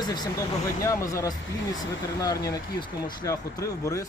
Друзі, всім доброго дня. Ми зараз в клініці ветеринарній на Київському шляху 3 в Борис.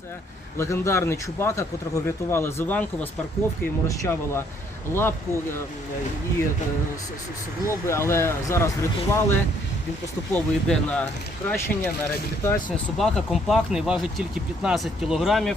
Це легендарний чубака, котрого врятували з Іванкова з парковки, йому розчавила лапку е, і е, суглоби, але зараз врятували. Він поступово йде на покращення, на реабілітацію. Собака компактний, важить тільки 15 кілограмів.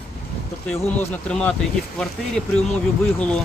Тобто його можна тримати і в квартирі при умові вигулу.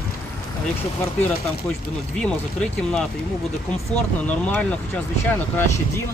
Якщо квартира там хоч би ну, дві, може три кімнати, йому буде комфортно, нормально, хоча, звичайно, краще дім,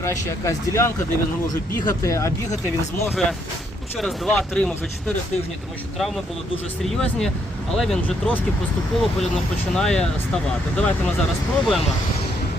краще якась ділянка, де він зможе бігати, а бігати він зможе ну, через 2-3, може 4 тижні, тому що травми були дуже серйозні, але він вже трошки поступово починає ставати. Давайте ми зараз спробуємо.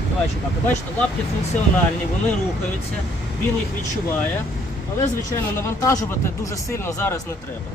Давай, чекати. Бачите, лапки функціональні, вони рухаються, він їх відчуває, але, звичайно, навантажувати дуже сильно зараз не треба.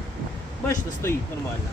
Бачите, стоїть нормально.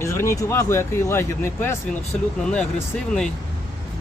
І зверніть увагу, який лагідний пес, він абсолютно не агресивний,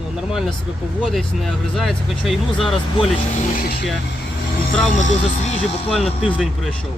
ну, нормально себе поводить, не огризається, хоча йому зараз боляче, тому що ще ну, травми дуже свіжі, буквально тиждень пройшов.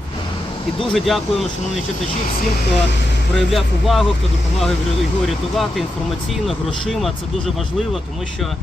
І дуже дякуємо, шановні читачі, всім, хто проявляв увагу, хто допомагав його рятувати інформаційно, грошима. Це дуже важливо, тому що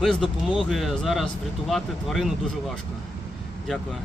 без допомоги зараз врятувати тварину дуже важко. Дякую.